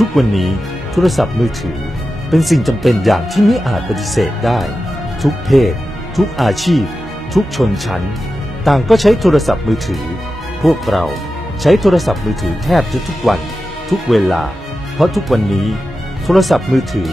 ทุกวันนี้โทรศัพท์มือถือเป็นสิ่งจำเป็นอย่างที่ไม่อาจปฏิเสธได้ ทุกเพศ ทุกอาชีพ ทุกชนชั้น ต่างก็ใช้โทรศัพท์มือถือ พวกเราใช้โทรศัพท์มือถือแทบจะทุกวัน ทุกเวลา เพราะทุกวันนี้ โทรศัพท์มือถือ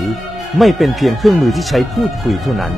ไม่เป็นเพียงเครื่องมือที่ใช้พูดคุยเท่านั้น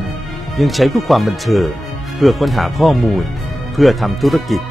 ยังใช้เพื่อความบันเทิงเพื่อค้นหาข้อมูล เพื่อทำธุรกิจ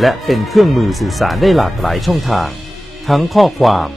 และเป็นเครื่องมือสื่อสารได้หลากหลายช่องทาง ทั้งข้อความ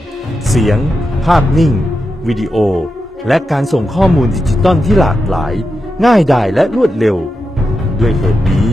เสียง ภาพนิ่ง วิดีโอ และการส่งข้อมูลดิจิตอลที่หลากหลาย ง่ายดายและรวดเร็ว ด้วยเหตุนี้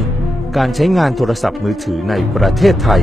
การใช้งานโทรศัพท์มือถือในประเทศไทย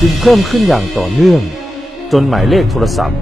จึงเพิ่มขึ้นอย่างต่อเนื่อง จนหมายเลขโทรศัพท์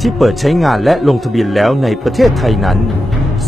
ที่เปิดใช้งานและลงทะเบียนแล้วในประเทศไทยนั้น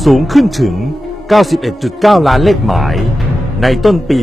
สูงขึ้นถึง 91.9 ล้านเลขหมาย ในต้นปี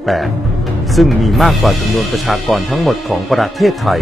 2558 ซึ่งมีมากกว่าจำนวนประชากรทั้งหมดของประเทศไทย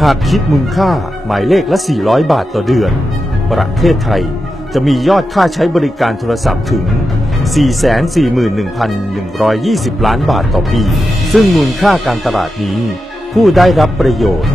หากคิดมูลค่าหมายเลขละ 400 บาทต่อเดือน ประเทศไทยจะมียอดค่าใช้บริการโทรศัพท์ถึง 441,120 ล้านบาทต่อปี ซึ่งมูลค่าการตลาดนี้ ผู้ได้รับประโยชน์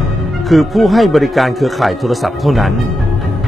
คือผู้ให้บริการเครือข่ายโทรศัพท์เท่านั้น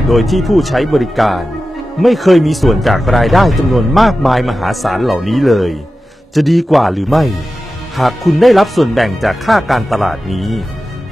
โดยที่ผู้ใช้บริการไม่เคยมีส่วนจากรายได้จำนวนมากมายมหาศาลเหล่านี้เลย จะดีกว่าหรือไม่ หากคุณได้รับส่วนแบ่งจากค่าการตลาดนี้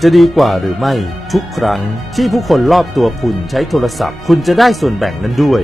จะดีกว่าหรือไม่ ทุกครั้งที่ผู้คนรอบตัวคุณใช้โทรศัพท์ คุณจะได้ส่วนแบ่งนั้นด้วย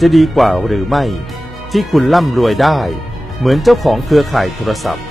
จะดีกว่าหรือไม่ ที่คุณร่ำรวยได้ เหมือนเจ้าของเครือข่ายโทรศัพท์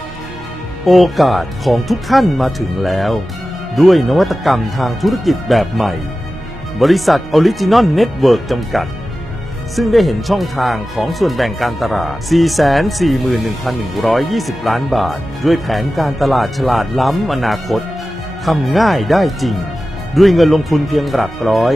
โอกาสของทุกท่านมาถึงแล้ว ด้วยนวัตกรรมทางธุรกิจแบบใหม่ บริษัทออริจินอลเน็ตเวิร์กจำกัด ซึ่งได้เห็นช่องทางของส่วนแบ่งการตลาด 441,120 ล้านบาท ด้วยแผนการตลาดฉลาดล้ำอนาคต ทำง่ายได้จริง ด้วยเงินลงทุนเพียงหลักร้อย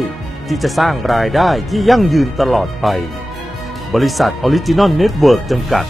ที่จะสร้างรายได้ที่ยั่งยืนตลอดไป บริษัทออริจินอลเน็ตเวิร์กจำกัด